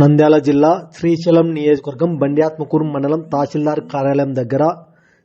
నంద్యాల జిల్లా శ్రీశైలం నియోజకవర్గం బండ్యాత్మకూరు మండలం తహసీల్దార్ కార్యాలయం దగ్గర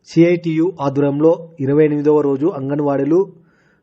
సిఐటియు ఆధ్వర్యంలో ఇరవై ఎనిమిదవ రోజు అంగన్వాడీలు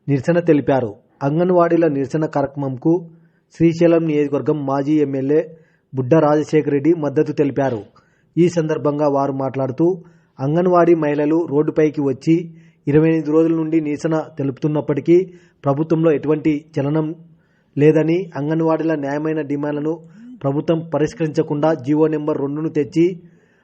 నిరసన తెలిపారు. అంగన్వాడీల నిరసన కార్యక్రమంకు శ్రీశైలం నియోజకవర్గం మాజీ ఎమ్మెల్యే బుడ్డ రాజశేఖర రెడ్డి మద్దతు తెలిపారు. ఈ సందర్భంగా వారు మాట్లాడుతూ అంగన్వాడీ మహిళలు రోడ్డుపైకి వచ్చి ఇరవై ఎనిమిది రోజుల నుండి నిరసన తెలుపుతున్నప్పటికీ ప్రభుత్వంలో ఎటువంటి చలనం లేదని అంగన్వాడీల న్యాయమైన డిమాండ్లను ప్రభుత్వం పరిష్కరించకుండా జీవో నెంబర్ రెండును తెచ్చి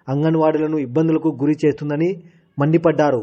అంగన్వాడీలను ఇబ్బందులకు గురి చేస్తుందని మండిపడ్డారు.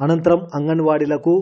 అనంతరం అంగన్వాడీలకు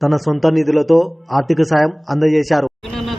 తన సొంత నిధులతో ఆర్థిక సాయం అందజేశారు.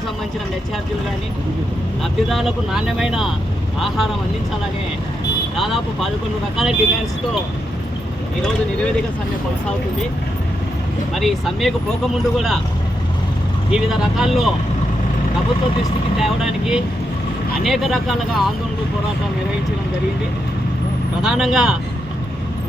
సంబంధించిన నెట్ కానీ లబ్ధిదారులకు నాణ్యమైన ఆహారం అందించాలనే దాదాపు పదకొండు రకాల డిమాండ్స్తో ఈరోజు నివేదిక సమ్మె కొనసాగుతుంది. మరి సమ్మెకు పోకముందు కూడా వివిధ రకాల్లో ప్రభుత్వ దృష్టికి తేవడానికి అనేక రకాలుగా ఆందోళనలు పోరాటాలు నిర్వహించడం జరిగింది. ప్రధానంగా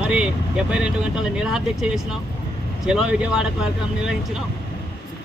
మరి డెబ్బై రెండు గంటల నిరాధ్యక్ష చేసినాం. చెలో విజయవాడ కార్యక్రమం నిర్వహించినాం.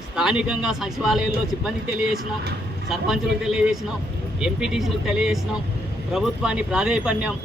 స్థానికంగా సచివాలయంలో సిబ్బందికి తెలియజేసినాం. సర్పంచులకు తెలియజేసినాం. ఎంపీటీసీలకు తెలియజేసినాం. ప్రభుత్వాన్ని ప్రాధాన్యం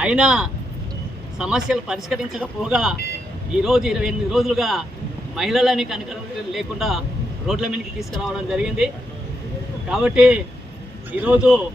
అయినా సమస్యలు పరిష్కరించకపోగా ఈరోజు ఇరవై ఎనిమిది రోజులుగా మహిళలని కనుక లేకుండా రోడ్ల మీదకి తీసుకురావడం జరిగింది. కాబట్టి ఈరోజు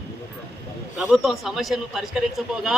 ప్రభుత్వం సమస్యను పరిష్కరించకపోగా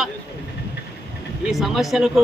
ఈ సమస్యలకు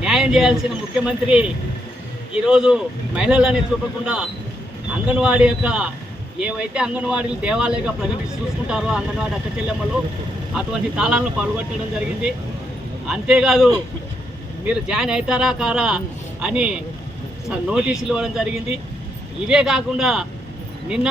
న్యాయం చేయాల్సిన ముఖ్యమంత్రి ఈరోజు మహిళలని చూపకుండా అంగన్వాడీ యొక్క ఏవైతే అంగన్వాడీలు దేవాలయంగా ప్రకటించి చూసుకుంటారో అంగన్వాడీ అక్క చెల్లెమ్మలు అటువంటి తాళాలను పాల్గొట్టడం జరిగింది. అంతేకాదు మీరు జాయిన్ అవుతారా కారా అని స- నోటీసులు ఇవ్వడం జరిగింది. ఇవే కాకుండా నిన్న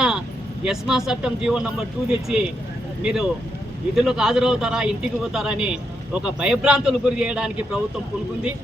ఎస్మా చట్టం జీవో నంబర్ టూ తెచ్చి మీరు విధులకు హాజరవుతారా ఇంటికి పోతారని ఒక భయభ్రాంతులు గురి చేయడానికి ప్రభుత్వం పూనుకుంది.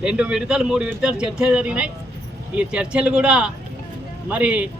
రెండు విడతలు మూడు విడతలు చర్చ జరిగినాయి. ఈ చర్చలు కూడా మరి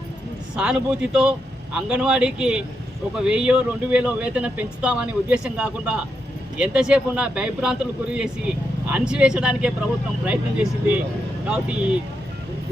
సానుభూతితో అంగన్వాడీకి ఒక వెయ్యో రెండు వేలో వేతనం పెంచుతామని ఉద్దేశం కాకుండా ఎంతసేపు ఉన్నా భయభ్రాంతులు గురి చేసి అణిచివేసడానికే ప్రభుత్వం ప్రయత్నం చేసింది. కాబట్టి ఈ-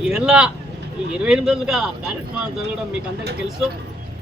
ఈ వల్ల ఈ ఇరవై ఎనిమిది రోజులుగా కార్యక్రమాలు జరగడం మీకు అందరికీ తెలుసు.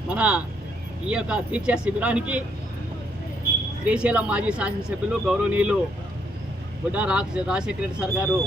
మన ఈ యొక్క దీక్షా శిబిరానికి శ్రీశైలం మాజీ శాసనసభ్యులు గౌరవనీయులు బుడ్డా రా రాజశేఖర రెడ్డి సార్ గారు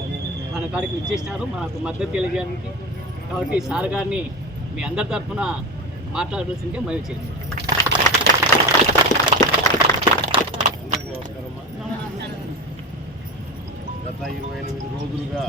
మన కాడికి ఇచ్చేసినారు మనకు మద్దతు తెలియజేయడానికి. కాబట్టి సార్ గారిని మీ అందరి తరఫున మాట్లాడాల్సిందే మేము చేసి గత ఇరవై ఎనిమిది రోజులుగా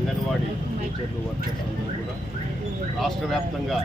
అంగన్వాడీ టీచర్లు వర్కర్స్ అందరూ కూడా రాష్ట్ర వ్యాప్తంగా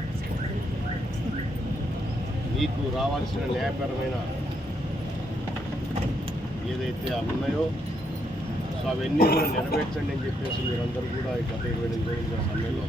మీకు రావాల్సిన న్యాయపరమైన ఏదైతే ఉన్నాయో సో అవన్నీ కూడా నెరవేర్చండి అని చెప్పేసి మీరందరూ కూడా గత ఇరవై ఎనిమిది రోజులుగా సమ్మెలో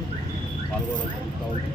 పాల్గొనడం జరుగుతూ ఉంది.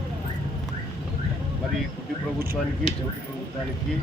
మరి కుటి ప్రభుత్వానికి చెవిటి ప్రభుత్వానికి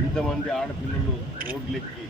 ఇంతమంది ఆడపిల్లలు రోడ్లెక్కి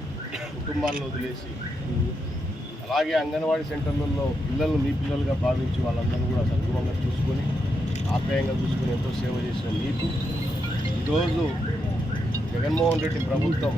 కుటుంబాలను వదిలేసి అలాగే అంగన్వాడీ సెంటర్లలో పిల్లలు మీ పిల్లలుగా భావించి వాళ్ళందరినీ కూడా సక్రమంగా చూసుకొని ఆప్యాయంగా చూసుకొని ఎంతో సేవ చేసిన మీకు ఈరోజు జగన్మోహన్ రెడ్డి ప్రభుత్వం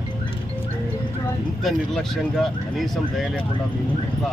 ఇంత నిర్లక్ష్యంగా కనీసం దయలేకుండా మేము మీ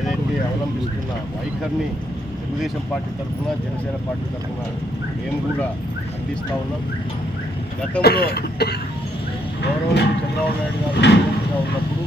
ఏదైతే అవలంబిస్తున్న వైఖరిని తెలుగుదేశం పార్టీ తరఫున జనసేన పార్టీ తరఫున మేము కూడా అందిస్తూ ఉన్నాం. గతంలో గౌరవనీయులు చంద్రబాబు నాయుడు గారు ముఖ్యమంత్రిగా ఉన్నప్పుడు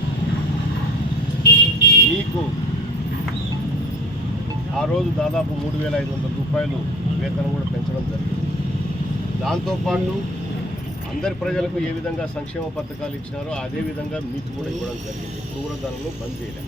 మీకు ఆ రోజు దాదాపు మూడు వేల ఐదు వందల రూపాయలు వేతనం కూడా పెంచడం జరిగింది. దాంతోపాటు అందరి ప్రజలకు ఏ విధంగా సంక్షేమ పథకాలు ఇచ్చినారో అదే విధంగా మీకు కూడా ఇవ్వడం జరిగింది. ఇప్పుడు కూడా దానిలో బంద్ చేయలేం.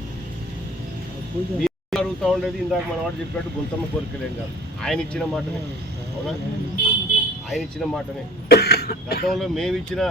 అడుగుతూ ఉండేది ఇందాక మన వాడు చెప్పినట్టు గుంతమ్మ కోరికలేం కాదు. ఆయన ఇచ్చిన మాటనే అవునా? ఆయన ఇచ్చిన మాటనే. గతంలో మేము ఇచ్చిన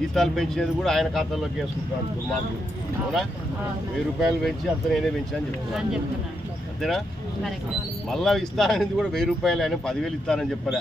జీతాలు పెంచేది కూడా ఆయన ఖాతాలోకి వేసుకుంటున్నాడు దుర్మార్గులు అవునా? వెయ్యి రూపాయలు పెంచి అంత నేనే పెంచా అని చెప్తున్నాను అంతేనా? మళ్ళా ఇస్తాననేది కూడా వెయ్యి రూపాయలు ఆయన పదివేలు ఇస్తానని చెప్పలే.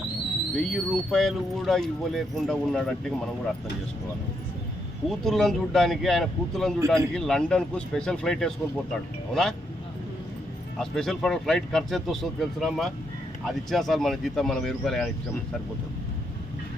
వెయ్యి రూపాయలు కూడా ఇవ్వలేకుండా ఉన్నాడంటే మనం కూడా అర్థం చేసుకోవాలి. కూతుర్లను చూడడానికి ఆయన కూతుర్లను చూడడానికి లండన్కు స్పెషల్ ఫ్లైట్ వేసుకొని పోతాడు. అవునా? ఆ స్పెషల్ ఫ్లైట్ ఖర్చు ఎంత వస్తుందో తెలుసురామ్మా అది ఇచ్చినా సార్ మన జీతం మనం వెయ్యి రూపాయలు ఆయన ఇచ్చాం సరిపోతుంది.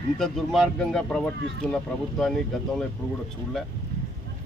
ఇంత దుర్మార్గంగా ప్రవర్తిస్తున్న ప్రభుత్వాన్ని గతంలో ఎప్పుడు కూడా చూడలే.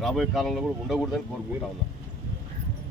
రాబోయే కాలంలో కూడా ఉండకూడదని కోరుకుంటా ఉన్నాం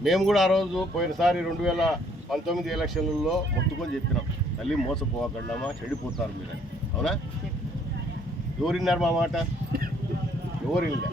మేము కూడా ఆ రోజు పోయినసారి రెండు వేల పంతొమ్మిది ఎలక్షన్లలో మొత్తుకొని చెప్పినాం. తల్లి మోసపోవకుండామా చెడిపోతారు మీరు అని. అవునా? ఎవరిన్నారు మా మాట? ఎవరు వినలే?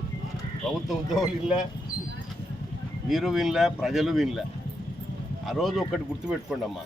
ప్రభుత్వ ఉద్యోగులు వినలే మీరు వినలే ప్రజలు వినలే. ఆ రోజు ఒకటి గుర్తుపెట్టుకోండి అమ్మా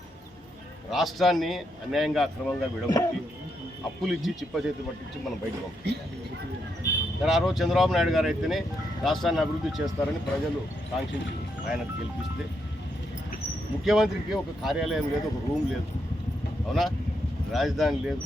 రాష్ట్రాన్ని అన్యాయంగా అక్రమంగా విడగొట్టి అప్పులు ఇచ్చి చిప్ప చేతి పట్టించి మనం బయటకు పంపించాలి. ఆ రోజు చంద్రబాబు నాయుడు గారు అయితేనే రాష్ట్రాన్ని అభివృద్ధి చేస్తారని ప్రజలు కాంక్షించి ఆయనకు గెలిపిస్తే ముఖ్యమంత్రికి ఒక కార్యాలయం లేదు ఒక రూమ్ లేదు. అవునా? రాజధాని లేదు.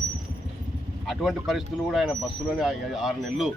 అటువంటి పరిస్థితులు కూడా ఆయన బస్సులోనే ఆరు నెలలు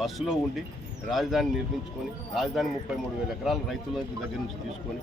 బస్సులో ఉండి రాజధాని నిర్మించుకొని రాజధాని ముప్పై మూడు వేల ఎకరాలు రైతుల దగ్గర నుంచి తీసుకొని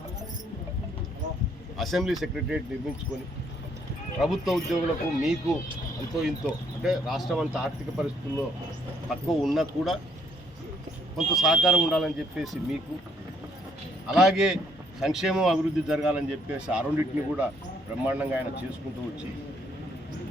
అసెంబ్లీ సెక్రటరియట్ నిర్మించుకొని ప్రభుత్వ ఉద్యోగులకు మీకు ఎంతో ఇంతో అంటే రాష్ట్రం అంత ఆర్థిక పరిస్థితుల్లో తక్కువ ఉన్నా కూడా కొంత సహకారం ఉండాలని చెప్పేసి మీకు అలాగే సంక్షేమం అభివృద్ధి జరగాలని చెప్పేసి ఆ రెండింటిని కూడా బ్రహ్మాండంగా ఆయన చేసుకుంటూ వచ్చి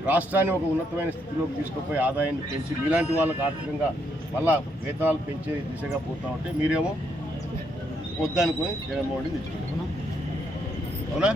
రాష్ట్రాన్ని ఒక ఉన్నతమైన స్థితిలోకి తీసుకుపోయి ఆదాయాన్ని పెంచి మీలాంటి వాళ్ళకు ఆర్థికంగా మళ్ళా వేతనాలు పెంచే దిశగా పోతా ఉంటే మీరేమో వద్దనుకొని జగన్మోహన్ రెడ్డి తెచ్చుకుంటున్నాం అవునా?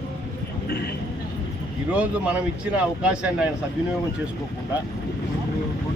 ఈరోజు మనం ఇచ్చిన అవకాశాన్ని ఆయన సద్వినియోగం చేసుకోకుండా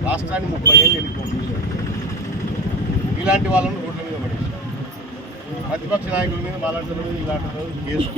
రాష్ట్రాన్ని ముప్పై ఏళ్ళు వెళ్ళిపోతుంది ఇలాంటి వాళ్ళను రోడ్ల మీద పడేసారు ప్రతిపక్ష నాయకుల మీద మాలాంటి మీద ఇలాంటి కేసు.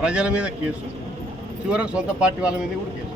ప్రజల మీద కేసు. చివరకు సొంత పార్టీ వాళ్ళ మీద కూడా కేసు.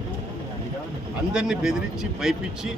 అందరినీ బెదిరించి భయపించి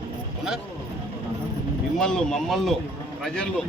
మిమ్మల్ని మమ్మల్ని ప్రజల్లో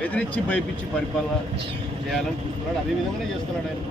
బెదిరించి భయపించి పరిపాలన చేయాలని చూస్తున్నాడు. అదే విధంగానే చేస్తున్నాడు ఆయన.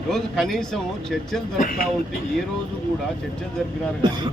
ఈరోజు కనీసం చర్చలు జరుపుతూ ఉంటే ఏ రోజు కూడా చర్చలు జరిపినారు కానీ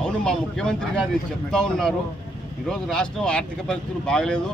అవును మా ముఖ్యమంత్రి గారు ఇది చెప్తా ఉన్నారు. ఈరోజు రాష్ట్రం ఆర్థిక పరిస్థితులు బాగలేదు.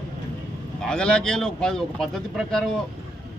బాగలేకేలో ఒక ఒక పద్ధతి ప్రకారం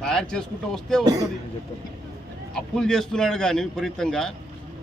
తయారు చేసుకుంటూ వస్తే వస్తుంది. అప్పులు చేస్తున్నాడు కానీ విపరీతంగా.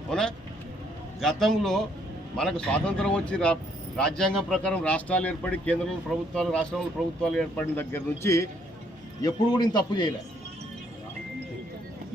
అవునా? గతంలో మనకు స్వాతంత్రం వచ్చి రా రాజ్యాంగం ప్రకారం రాష్ట్రాలు ఏర్పడి కేంద్రంలో ప్రభుత్వాలు రాష్ట్రంలో ప్రభుత్వాలు ఏర్పడిన దగ్గర నుంచి ఎప్పుడు కూడా ఇంత అప్పు చేయలేదు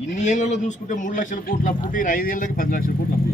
ఇన్ని ఏళ్ళలో చూసుకుంటే మూడు లక్షల కోట్లు అప్పు ఉంటే ఈయన ఐదేళ్ళకి పది లక్షల కోట్లు అప్పు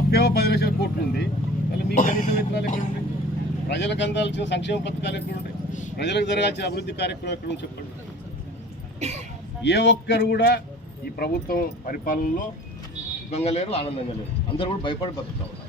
అప్పేమో పది లక్షల కోట్లు ఉంది మళ్ళీ మీ కనీస వేతనాలు ఎక్కడ ఉన్నాయి ప్రజలకు అందాల్సిన సంక్షేమ పథకాలు ఎక్కడ ఉంటాయి ప్రజలకు జరగాల్సిన అభివృద్ధి కార్యక్రమం ఎక్కడ ఉంది చెప్పండి. ఏ ఒక్కరు కూడా ఈ ప్రభుత్వం పరిపాలనలో సుఖంగా లేరు ఆనందంగా లేరు. అందరూ కూడా భయపడి బతుకుతా ఉన్నారు.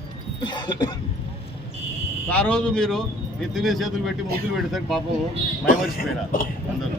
ఆ రోజు మీరు నెత్తి చేతులు పెట్టి ముద్దులు పెడితే పాపం మైమరిచిపోయినారు అందరూ.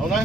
అవునా?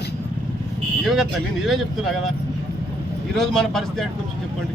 నిజమే కదా తల్లి నిజమే చెప్తున్నా కదా. ఈరోజు మన పరిస్థితి ఏంటి కొంచెం చెప్పండి.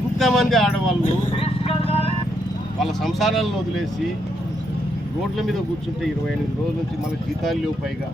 ఇంతమంది ఆడవాళ్ళు వాళ్ళ సంసారాలను వదిలేసి రోడ్ల మీద కూర్చుంటే ఇరవై ఎనిమిది రోజుల నుంచి మన జీతాలు లేవు పైగా.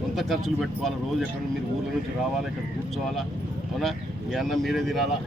సొంత ఖర్చులు పెట్టుకోవాలి రోజు ఎక్కడ మీరు ఊళ్ళ నుంచి రావాలా ఇక్కడ కూర్చోవాలా? అవునా? మీ అన్నం మీరే తినాలా?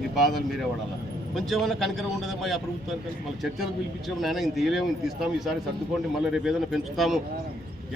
మీ బాధలు మీరే పడాలా? కొంచెం ఏమైనా కనికరం ఉండదమ్మా ఆ ప్రభుత్వానికి మళ్ళీ చర్చలకు పిలిపించడం నాయన ఇంత ఇయలేము ఇంత ఇస్తాము ఈసారి సర్దుకోండి మళ్ళీ రేపు ఏదైనా పెంచుతాము.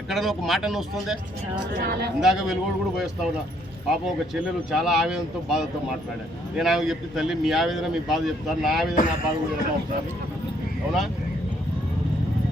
ఎక్కడైనా ఒక మాట వస్తుందే. ఇందాక వెలుగోడు కూడా పోయేస్తా ఉన్నా. పాపం ఒక చెల్లెలు చాలా ఆవేదనతో బాధతో మాట్లాడారు. నేను ఆమె చెప్పి తల్లి మీ ఆవేదన మీ బాధ చెప్తాను. నా ఆవేదన నా బాధ కూడా ఒకసారి. అవునా?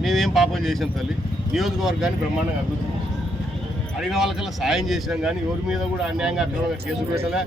మేమేం పాపం చేసాం తల్లి? నియోజకవర్గాన్ని బ్రహ్మాండంగా అభివృద్ధి అడిగిన వాళ్ళకల్లా సాయం చేసినాం కానీ ఎవరి మీద కూడా అన్యాయంగా అక్రమంగా కేసులు పెట్టలే.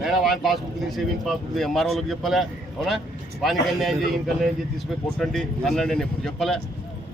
నేను వాని పాస్బుక్ తీసి వీని పాస్బుక్ ఎంఆర్ఓలకు చెప్పలే. అవునా? వానికి అన్యాయం చేయి ఇంక అన్యాయం చేసి తీసుకుపోయి కొట్టండి అన్నండి నేను ఎప్పుడు చెప్పలే.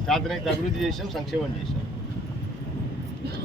చేతనైతే అభివృద్ధి చేసాం సంక్షేమం చేసాం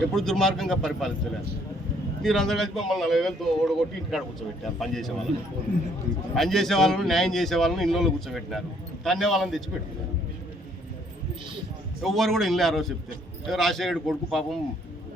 ఎప్పుడు దుర్మార్గంగా పరిపాలించలేదు మీరు అందరు కలిసి మమ్మల్ని నలభై వేలతో ఓడగొట్టి ఇంటికాడ కూర్చోబెట్టారు పనిచేసే వాళ్ళని. పనిచేసే వాళ్ళను న్యాయం చేసే వాళ్ళని ఇళ్ళలో కూర్చోబెట్టినారు. తన్నే వాళ్ళని తెచ్చిపెట్టినారు. ఎవ్వరు కూడా ఇల్లు ఆ చెప్తే రాజశేఖరుడు కొడుకు పాపం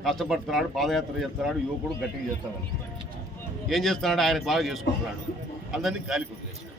కష్టపడుతున్నాడు పాదయాత్ర చేస్తున్నాడు యువకుడు గట్టిగా చేస్తున్నాడు. ఏం చేస్తున్నాడు? ఆయన బాగా చేసుకుంటున్నాడు. అందరినీ గాలి కొట్టేశాడు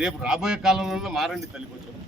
రేపు రాబోయే కాలంలో మారండి తల్లికొచ్చాడు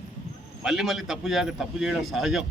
మళ్ళీ మళ్ళీ తప్పు చేయక తప్పు చేయడం సహజం.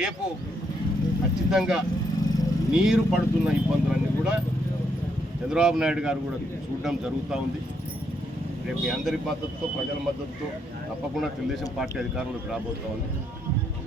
రేపు ఖచ్చితంగా నీరు పడుతున్న ఇబ్బందులన్నీ కూడా చంద్రబాబు నాయుడు గారు కూడా చూడడం జరుగుతూ ఉంది. రేపు మీ అందరి మద్దతుతో ప్రజల మద్దతుతో తప్పకుండా తెలుగుదేశం పార్టీ అధికారంలోకి రాబోతా ఉంది.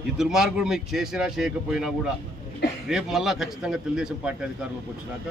ఈ దుర్మార్గుడు మీకు చేసినా చేయకపోయినా కూడా రేపు మళ్ళా ఖచ్చితంగా తెలుగుదేశం పార్టీ అధికారంలోకి వచ్చినాక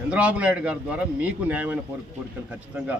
చంద్రబాబు నాయుడు గారి ద్వారా మీకు న్యాయమైన కోరిక కోరికలు ఖచ్చితంగా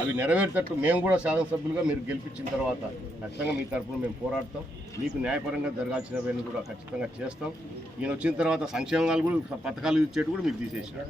అవి నెరవేర్చేటట్టు మేము కూడా శాసనసభ్యులుగా మీరు గెలిపించిన తర్వాత ఖచ్చితంగా మీ తరఫున మేము పోరాడతాం. మీకు న్యాయపరంగా జరగాల్సినవన్నీ కూడా ఖచ్చితంగా చేస్తాం. ఈయన వచ్చిన తర్వాత సంక్షేమాలు కూడా పథకాలు ఇచ్చేటి కూడా మీకు తీసేసాం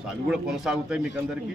సో అవి కూడా కొనసాగుతాయి మీకు అందరికీ.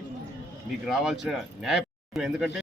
మీకు రావాల్సిన న్యాయ ఎందుకంటే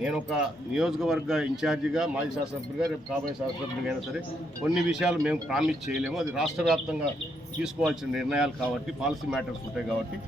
నేను ఒక నియోజకవర్గ ఇన్ఛార్జిగా మాజీ శాసనసభ్యుడిగా రేపు కాబోయే శాసనసభ్యుడిగా అయినా సరే కొన్ని విషయాలు మేము ప్రామిస్ చేయలేము. అది రాష్ట్ర వ్యాప్తంగా తీసుకోవాల్సిన నిర్ణయాలు కాబట్టి పాలసీ మ్యాటర్స్ ఉంటాయి కాబట్టి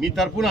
మీ తరఫున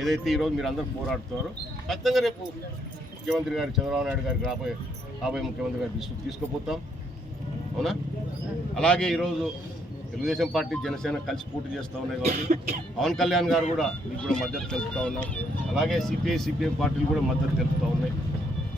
ఏదైతే ఈరోజు మీరు అందరూ పోరాడుతున్నారో ఖచ్చితంగా రేపు ముఖ్యమంత్రి గారు చంద్రబాబు నాయుడు గారికి రాబోయే రాబోయే ముఖ్యమంత్రి గారు తీసుకు తీసుకుపోతాం. అవునా? అలాగే ఈరోజు తెలుగుదేశం పార్టీ జనసేన కలిసి పోటీ చేస్తూ ఉన్నాయి కాబట్టి పవన్ కళ్యాణ్ గారు కూడా మీకు కూడా మద్దతు తెలుపుతూ ఉన్నారు అలాగే సిపిఐ సిపిఎం పార్టీలు కూడా మద్దతు తెలుపుతూ ఉన్నాయి.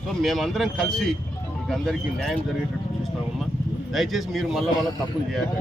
సో మేమందరం కలిసి మీకు అందరికీ న్యాయం జరిగేటట్టు చూస్తామమ్మా దయచేసి మీరు మళ్ళీ మళ్ళీ తప్పులు చేయాలి.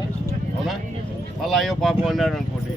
అవునా? మళ్ళీ అయ్యో పాపం అన్నాడు అనుకోండి.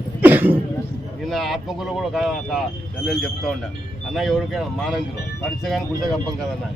నిన్న ఆత్మకూరులో కూడా ఒక చెల్లెలు చెప్తా ఉన్నా అన్న ఎవరికైనా మానందిలో. పడితే కానీ గుడితే కప్పం కదన్న.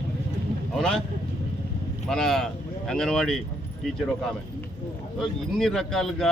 అవునా? మన అంగన్వాడీ టీచర్ ఒక ఆమె. సో ఇన్ని రకాలుగా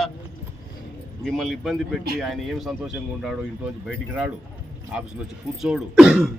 మిమ్మల్ని ఇబ్బంది పెట్టి ఆయన ఏం సంతోషంగా ఉన్నాడో ఇంట్లో నుంచి బయటికి రాడు. ఆఫీస్లో వచ్చి కూర్చోడు.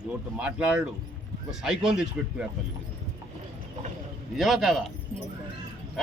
ఎవరితో మాట్లాడాడు. ఒక సైకోని తెచ్చిపెట్టుకున్నారు తల్లి. నిజమా కాదా?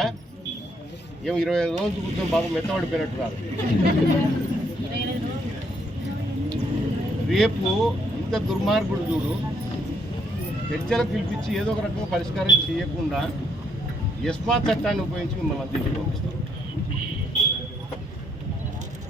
ఏం? ఇరవై ఐదు రోజులు కూర్చొని బాబు మెత్తబడిపోయినట్టు రాదు రేపు ఇంత దుర్మార్గుడు చూడు. చర్చలు పిలిపించి ఏదో ఒక రకంగా పరిష్కారం చేయకుండా ఎస్మా చట్టాన్ని ఉపయోగించి మిమ్మల్ని ఇంటికి పంపిస్తారు.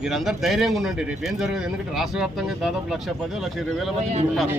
మీరందరూ ధైర్యంగా ఉండండి. రేపు ఏం జరగదు. ఎందుకంటే రాష్ట్ర వ్యాప్తంగా దాదాపు లక్ష పది లక్ష ఇరవై వేల మంది మీరు ఉన్నారు.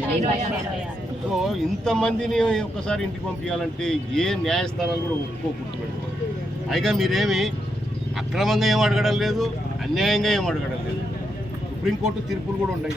సో ఇంతమందిని ఒక్కసారి ఇంటికి పంపించాలంటే ఏ న్యాయస్థానాలు కూడా ఒప్పుకో గుర్తుపెట్టుకోండి పైగా మీరేమి అక్రమంగా ఏం అడగడం లేదు అన్యాయంగా ఏం అడగడం లేదు. సుప్రీంకోర్టు తీర్పులు కూడా ఉన్నాయి.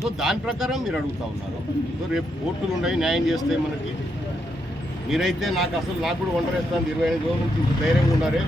సో దాని ప్రకారం మీరు అడుగుతూ ఉన్నారు. సో రేపు కోర్టులు ఉన్నాయి న్యాయం చేస్తే మనకి. మీరైతే నాకు అసలు నాకు కూడా ఒంటరిస్తాను ఇరవై ఐదు రోజుల నుంచి ఇంత ధైర్యంగా ఉన్నారే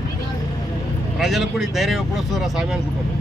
ప్రజలకు కూడా ఈ ధైర్యం ఎప్పుడు వస్తుందో స్వామి అనుకుంటారు.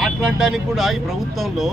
మాట్లాడడానికి కూడా ఈ ప్రభుత్వంలో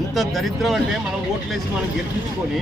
ఎంత దరిద్రం అంటే మనం ఓట్లేసి మనం గెలిపించుకొని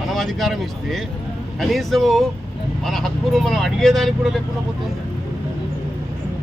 మనం అధికారం ఇస్తే కనీసము మన హక్కును మనం అడిగేదానికి కూడా లేకుండా పోతుంది.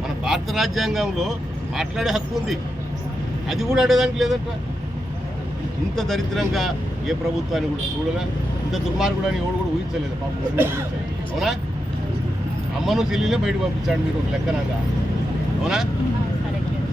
మన భారత రాజ్యాంగంలో మాట్లాడే హక్కు ఉంది. అది కూడా అడగడానికి లేదంట. ఇంత దరిద్రంగా ఏ ప్రభుత్వాన్ని కూడా చూడగా ఇంత దుర్మార్గుడని ఎవడు కూడా ఊహించలేదు పాపం ఎవరు కూడా ఊహించలేదు. అవునా? అమ్మను చెల్లెలే బయటకు పంపించాడు మీరు ఒక లెక్కనంగా అవునా?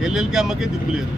చెల్లెలకి అమ్మకి దిక్కు లేదు.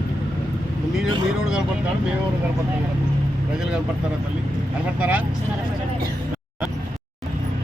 మీరు మీరోడు కనపడతాడు మేమెవరు కనపడతాడు కనపడతాం? ప్రజలు కనపడతారా తల్లి? కనపడతారా?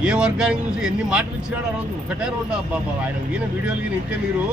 ఏ వర్గానికి చూసి ఎన్ని మాటలు ఇచ్చినాడు ఆ రోజు? ఒకటే రెండు బాబా ఆయన ఈయన వీడియోలు ఈయన ఇంటే మీరు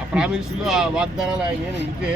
ఆ ప్రామిస్లు ఆ వాగ్దానాలు ఆయన ఇంటే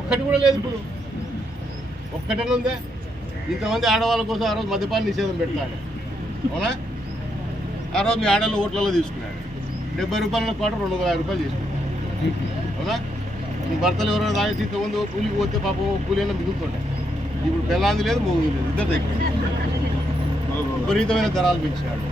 ఒక్కటి కూడా లేదు ఇప్పుడు. ఒక్కటే ఉందే? ఇంతమంది ఆడవాళ్ళ కోసం ఆ రోజు మద్యపాన నిషేధం పెట్టాలి. అవునా? ఆ రోజు మీ ఆడవాళ్ళు ఓట్లలో తీసుకున్నాడు డెబ్బై రూపాయల కోట రెండు వందల యాభై రూపాయలు తీసుకున్నాడు అవునా? మీ భర్తలు ఎవరైనా తాగేసి ఇంతకుముందు కూలికి పోతే పాపం కూలి అయినా మిగులుతుండే. ఇప్పుడు పెళ్ళాంది లేదు మూగింది లేదు. ఇద్దరు దగ్గర. విపరీతమైన ధరలు పెంచినాడు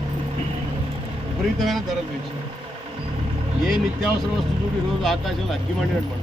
విపరీతమైన ధరలు పెంచినాడు ఏ నిత్యావసర వస్తువు చూడు ఈరోజు ఆకాశంలో అగ్గి మండినట్టు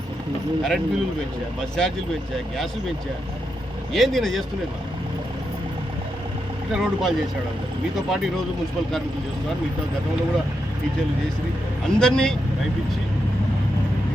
కరెంట్ బిల్లులు పెంచా బస్ ఛార్జీలు పెంచా గ్యాస్ పెంచా. ఏంది ఈయన చేస్తున్నది? ఇట్లా రోడ్డు పాలు చేశాడు అందరు మీతో పాటు ఈరోజు మున్సిపల్ కార్మికులు చేస్తున్నారు. మీతో గతంలో కూడా టీచర్లు చేసి అందరినీ రైపించి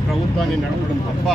ప్రభుత్వాన్ని నడపడం తప్ప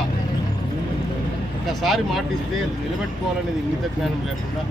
ఒక్కసారి మాటిస్తే ఇస్తే నిలబెట్టుకోవాలనేది ఇంగిత జ్ఞానం లేకుండా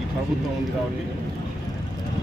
ఈ ప్రభుత్వం ఉంది కాబట్టి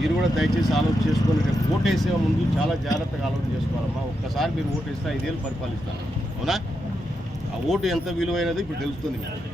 మీరు కూడా దయచేసి ఆలోచన చేసుకొని రేపు ఓటు వేసే ముందు చాలా జాగ్రత్తగా ఆలోచన చేసుకోవాలమ్మా. ఒక్కసారి మీరు ఓటు వేస్తే ఐదేళ్ళు పరిపాలిస్తాను. అవునా? ఆ ఓటు ఎంత విలువైనది ఇప్పుడు తెలుస్తుంది మీకు.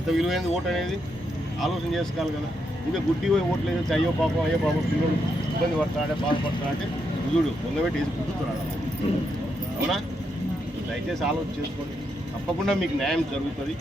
ఎంత విలువైనది ఓటు అనేది ఆలోచన చేసుకోవాలి కదా. ఇంకా గుడ్డి పోయి ఓట్లు వేస్తే అయ్యో పాపం అయ్యో పాపం పిల్లలు ఇబ్బంది పడతాడే బాధపడతాడంటే చూడు పొందబెట్టి వేసి కుట్టుతున్నాడు అవునా? దయచేసి ఆలోచన చేసుకోండి. తప్పకుండా మీకు న్యాయం జరుగుతుంది.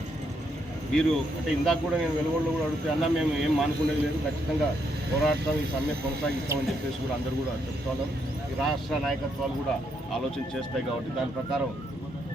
మీరు అంటే ఇందాక కూడా నేను వెలుగులో కూడా అడిగితే అన్న మేము ఏం మానుకునేది లేదు ఖచ్చితంగా పోరాడతాం ఈ సమ్మె కొనసాగిస్తామని చెప్పేసి కూడా అందరూ కూడా చెప్తున్నాం ఈ రాష్ట్ర నాయకత్వాలు కూడా ఆలోచన చేస్తాయి కాబట్టి దాని ప్రకారం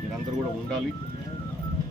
మీరందరూ కూడా ఉండాలి.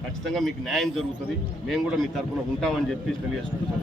ఖచ్చితంగా మీకు న్యాయం జరుగుతుంది. మేము కూడా మీ తరఫున ఉంటామని చెప్పి తెలియజేస్తున్నాం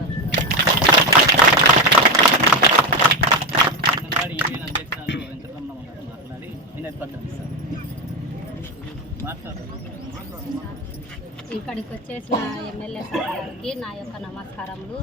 ఇక్కడికి వచ్చేసిన ఎమ్మెల్యే సార్ గారికి నా యొక్క నమస్కారములు.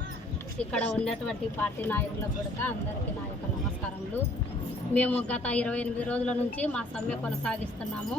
ఇక్కడ ఉన్నటువంటి పార్టీ నాయకులకు కూడా అందరికీ నా యొక్క నమస్కారములు. మేము గత ఇరవై ఎనిమిది రోజుల నుంచి మా సమ్మె కొనసాగిస్తున్నాము.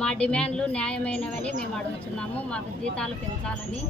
మా డిమాండ్లు న్యాయమైనవని మేము అడుగుతున్నాము. మాకు జీతాలు పెంచాలని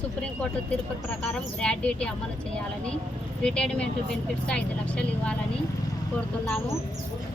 సుప్రీంకోర్టు తీర్పు ప్రకారం గ్రాడ్యుయేటీ అమలు చేయాలని రిటైర్మెంట్ బెనిఫిట్స్ ఐదు లక్షలు ఇవ్వాలని కోరుతున్నాము.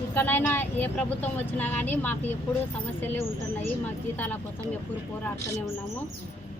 ఇక్కడైనా ఏ ప్రభుత్వం వచ్చినా కానీ మాకు ఎప్పుడూ సమస్యలే ఉంటున్నాయి. మా జీతాల కోసం ఎప్పుడు పోరాడుతూనే ఉన్నాము.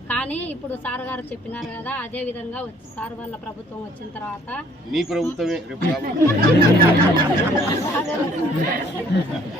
కానీ ఇప్పుడు సార్ గారు చెప్పినారు కదా అదే విధంగా సార్ వాళ్ళ ప్రభుత్వం వచ్చిన తర్వాత మీ ప్రభుత్వమే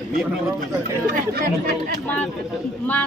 మీ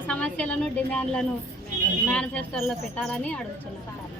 సమస్యలను డిమాండ్లను మేనిఫెస్టోలో పెట్టాలని అడుగుతున్నాను సార్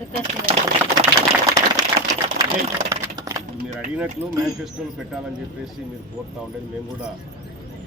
రిక్వెస్ట్ మీరు అడిగినట్లు మేనిఫెస్టోలు పెట్టాలని చెప్పేసి మీరు కోరుతా ఉండేది మేము కూడా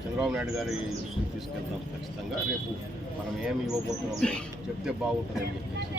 చంద్రబాబు నాయుడు గారి దృష్టికి తీసుకెళ్తాం ఖచ్చితంగా. రేపు మనం ఏమి ఇవ్వబోతున్నాం చెప్తే బాగుంటుందని చెప్పేసి.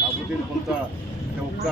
కాకపోతే కొంత అంటే ఒక్క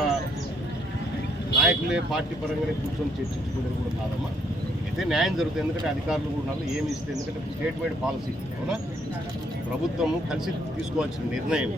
నాయకులే పార్టీ పరంగానే కూర్చొని చర్చించుకునేది కూడా కాదమ్మా. అయితే న్యాయం జరుగుతుంది. ఎందుకంటే అధికారులు కూడా ఉన్నారు. ఏమి ఇస్తే ఎందుకంటే స్టేట్ వైడ్ పాలసీ అవునా? ప్రభుత్వము కలిసి తీసుకోవాల్సిన నిర్ణయం.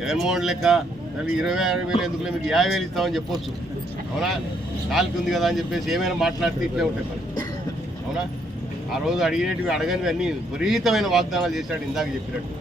జగన్మోహన్ లెక్క దానికి ఇరవై ఆరు వేలు ఎందుకులే? మీకు యాభై వేలు ఇస్తామని చెప్పొచ్చు. అవునా? నాలుగు ఉంది కదా అని చెప్పేసి ఏమైనా మాట్లాడితే ఇట్లే ఉంటాయి మరి. ఆ రోజు అడిగినవి అడగనివి అన్ని విపరీతమైన వాగ్దానాలు చేశాడు ఇందాక చెప్పినట్టు.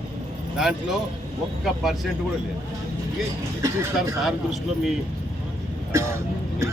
దాంట్లో ఒక్క పర్సెంట్ కూడా లేదు. ఇది చర్చిస్తారు సార్ దృష్టిలో మీ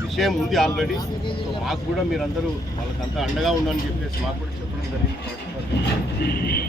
విషయం ఉంది ఆల్రెడీ. సో మాకు కూడా మీరందరూ వాళ్ళకంతా అండగా ఉండని చెప్పేసి మాకు కూడా చెప్పడం జరిగింది.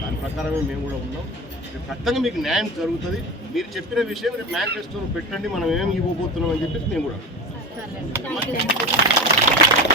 దాని ప్రకారమే మేము కూడా ఉన్నాం. రేపు ఖచ్చితంగా మీకు న్యాయం జరుగుతుంది. మీరు చెప్పిన విషయం రేపు మేనిఫెస్టోలో పెట్టండి మనం ఏమి ఇవ్వబోతున్నాం అని చెప్పేసి మేము కూడా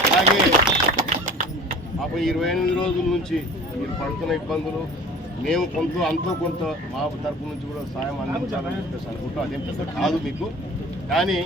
అలాగే పాపం ఇరవై ఎనిమిది రోజుల నుంచి మీరు పడుతున్న ఇబ్బందులు మేము కొంత అంతో కొంత మా తరపు నుంచి కూడా సాయం అందించాలని చెప్పేసి అనుకుంటాం అదేం పెద్ద కాదు మీకు. కానీ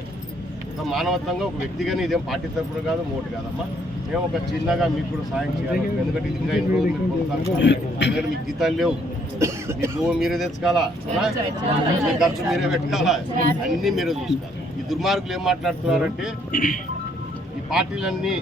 ఒక మానవత్వంగా ఒక వ్యక్తిగానే ఇదేం పార్టీ తరపున కాదు ఓటు కాదమ్మా. మేము ఒక చిన్నగా మీకు కూడా సాయం చేయాలి. ఎందుకంటే ఇది ఇంకా ఎన్ని రోజులు మీరు ఎందుకంటే మీకు జీతాలు లేవు. మీ భూమి మీరే తెచ్చుకోవాలా? మీ ఖర్చు మీరే పెట్టుకోవాలా? అన్నీ మీరే చూసుకోవాలి. ఈ దుర్మార్గులు ఏం మాట్లాడుతున్నారంటే ఈ పార్టీలన్నీ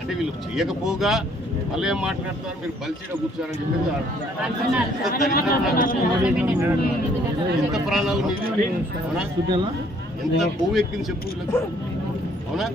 అంటే వీళ్ళు చేయకపోగా మళ్ళీ ఏం మాట్లాడతారు? మీరు బలిచీడ కూర్చోరని చెప్పేసి ఎంత ప్రాణాలు మీవి అవునా? ఎంత పువ్వు ఎక్కింది చెప్పు అవునా?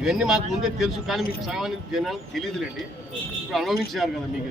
ఇవన్నీ మాకు ముందే తెలుసు కానీ మీకు సామాన్య జనాలకు తెలియదులేండి. ఇప్పుడు అనుభవించారు కదా మీకు.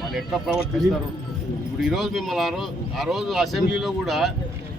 వాళ్ళు ఎట్లా ప్రవర్తిస్తారు? ఇప్పుడు ఈరోజు మిమ్మల్ని ఆ రోజు ఆ రోజు అసెంబ్లీలో కూడా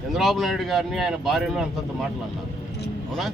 చంద్రబాబు నాయుడు గారిని ఆయన భార్యను అంతంత మాట్లాడినారు. అవునా?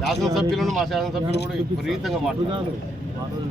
శాసనసభ్యులను మా శాసనసభ్యులు కూడా విపరీతంగా మాట్లాడారు.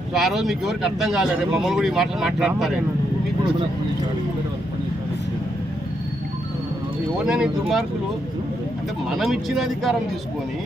సో ఆ రోజు మీకు ఎవరికి అర్థం కాలేదు మమ్మల్ని కూడా ఈ మాటలు మాట్లాడతారే? మీకు ఎవరినైనా దుర్మార్గులు అంటే మనం ఇచ్చిన అధికారం తీసుకొని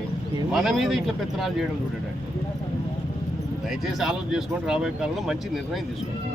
మన మీద ఇట్లా పెత్తనాలు చేయడం చూడండి. దయచేసి ఆలోచన చేసుకోండి రాబోయే కాలంలో మంచి నిర్ణయం తీసుకోండి.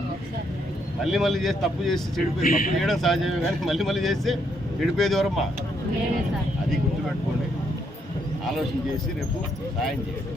మళ్ళీ మళ్ళీ చేసి తప్పు చేసి చెడిపోయి తప్పు చేయడం సహజమే కానీ మళ్ళీ మళ్ళీ చేస్తే చెడిపోయేది ఎవరమ్మా లేదే సార్ అది గుర్తుపెట్టుకోండి ఆలోచన చేసి రేపు సాయం చేయండి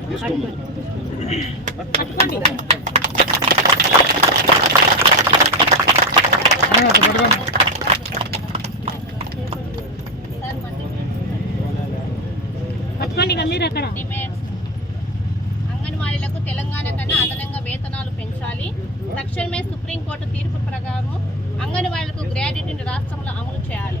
అంగన్వాడీలకు తెలంగాణ కన్నా అదనంగా వేతనాలు పెంచాలి. తక్షణమే సుప్రీంకోర్టు తీర్పు ప్రకారం అంగన్వాడీలకు గ్రాడ్యుయేటీని రాష్ట్రంలో అమలు చేయాలి.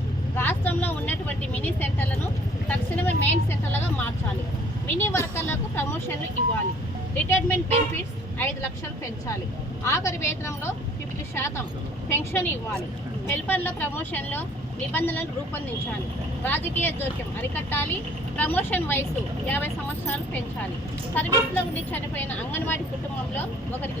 రాష్ట్రంలో ఉన్నటువంటి మినీ సెంటర్లను తక్షణమే మెయిన్ సెంటర్లుగా మార్చాలి. మినీ వర్కర్లకు ప్రమోషన్లు ఇవ్వాలి. రిటైర్మెంట్ బెనిఫిట్స్ ఐదు లక్షలు పెంచాలి. ఆఖరి వేతనంలో ఫిఫ్టీ శాతం పెన్షన్ ఇవ్వాలి. హెల్పర్ల ప్రమోషన్లో నిబంధనలను రూపొందించాలి. రాజకీయ జోక్యం అరికట్టాలి. ప్రమోషన్ వయసు యాభై సంవత్సరాలు పెంచాలి. సర్వీస్లో ఉండి చనిపోయిన అంగన్వాడీ కుటుంబంలో ఒకరికి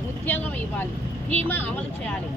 ఉద్యోగం ఇవ్వాలి. బీమా అమలు చేయాలి.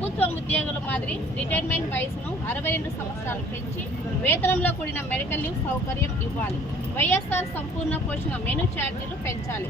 ప్రభుత్వ ఉద్యోగుల మాదిరి రిటైర్మెంట్ వయసును అరవై రెండు సంవత్సరాలు పెంచి వేతనంలో కూడిన మెడికల్ లీవ్ సౌకర్యం ఇవ్వాలి. వైఎస్ఆర్ సంపూర్ణ పోషణ మెను ఛార్జీలు పెంచాలి.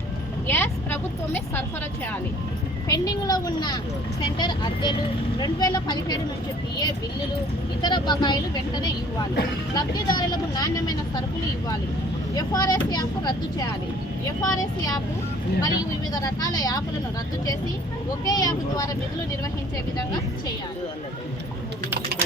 గ్యాస్ ప్రభుత్వమే సరఫరా చేయాలి. పెండింగ్లో ఉన్న సెంటర్ అద్దెలు రెండు వేల పదిహేడు నుంచి పిఏ బిల్లులు ఇతర బకాయిలు వెంటనే ఇవ్వాలి. లబ్ధిదారులకు నాణ్యమైన సరుకులు ఇవ్వాలి. ఎఫ్ఆర్ఎస్ యాప్ రద్దు చేయాలి. ఎఫ్ఆర్ఎస్ యాప్ మరియు వివిధ రకాల యాప్లను రద్దు చేసి ఒకే యాప్ ద్వారా విధులు నిర్వహించే విధంగా చేయాలి.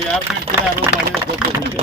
యాప్ పెడితే ఆ రోజు మా మీద కోపం వచ్చింది.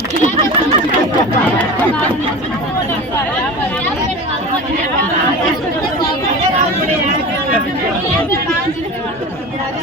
మేము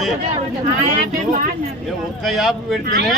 ఒక్క యాప్ పెడితేనే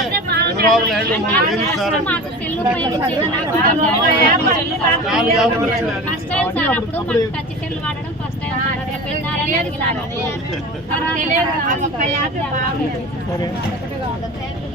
చంద్రబాబు నాయుడు మమ్మల్ని సార్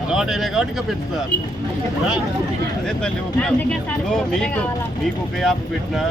మాకు టచ్ కాబట్టి ఇంకా పెంచుతారు అదే తల్లి మీకు మీకు ఒక యాప్ పెట్టినా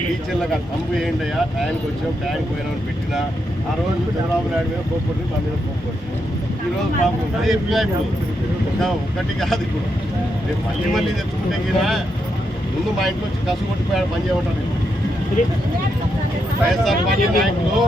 టీచర్లకు ఆ వేయండి అయ్యా. టైంకి వచ్చాం టైంకి పోయినామని పెట్టినా ఆ రోజు చంద్రబాబు నాయుడు మీద కోప్పటి మా మీద కోప్పటి ఈరోజు పాపం రేపు ఇప్పుడు. ఒకటి కాదు ఇప్పుడు. రేపు మళ్ళీ మళ్ళీ తెచ్చుకుంటే గినా ముందు మా ఇంట్లో వచ్చి కసు కొట్టిపోయాడు పని చేయమంటారు. వైఎస్ఆర్ పార్టీ నాయకులు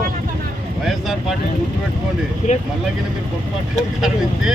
వైఎస్ఆర్ పార్టీని గుర్తుపెట్టుకోండి. మళ్ళీ మీరు గొప్ప ఇస్తే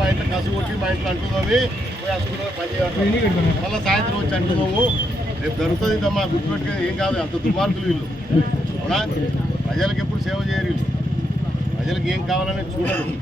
మా ఇంట్లో కసు కొట్టి మా ఇంట్లో అంటున్నావి పోయి పని మళ్ళీ సాయంత్రం వచ్చి అంటున్నాము రేపు జరుగుతుంది ఇదమ్మా గుర్తుపెట్టుకుని ఏం కాదు అంత దుర్మార్గులు వీళ్ళు. అవునా? ప్రజలకు ఎప్పుడు సేవ చేయరు వీళ్ళు. ప్రజలకు ఏం కావాలనేది చూడరు.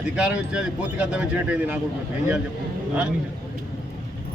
అధికారం ఇచ్చేది పూర్తిగా అర్థం ఇచ్చినట్టయింది నాకు కూడా. ఏం చేయాలి చెప్పు? ఆ?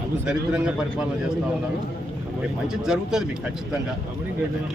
అంత దరిద్రంగా పరిపాలన చేస్తూ ఉన్నారు. రేపు మంచిది జరుగుతుంది మీకు ఖచ్చితంగా.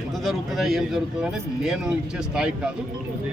ఎంత జరుగుతుందా ఏం జరుగుతుందా అనేది నేను ఇచ్చే స్థాయి కాదు.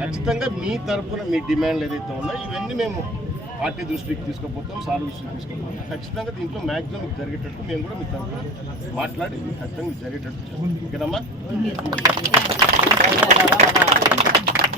ఖచ్చితంగా మీ తరపున మీ డిమాండ్లు ఏదైతే ఉన్నాయో ఇవన్నీ మేము పార్టీ దృష్టికి తీసుకుపోతాం సార్ దృష్టికి తీసుకుపోతాం. ఖచ్చితంగా దీంట్లో మ్యాక్సిమం మీకు జరిగేటట్టు మేము కూడా మీ తరఫున మాట్లాడి మీకు ఖచ్చితంగా మీకు జరిగేటట్టు ఓకేనమ్మా?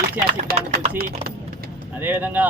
ఐతిహాసిక దానికి వచ్చి అదేవిధంగా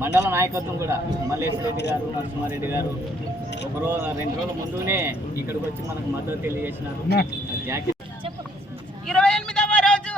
మండల నాయకత్వం కూడా. మల్లేశ్వర రెడ్డి గారు నరసింహారెడ్డి గారు. ఒక రోజు రెండు రోజుల ముందునే ఇక్కడికి వచ్చి మనకు మద్దతు తెలియజేసినారు. జాకెట్ ఇరవై ఎనిమిదవ రోజు?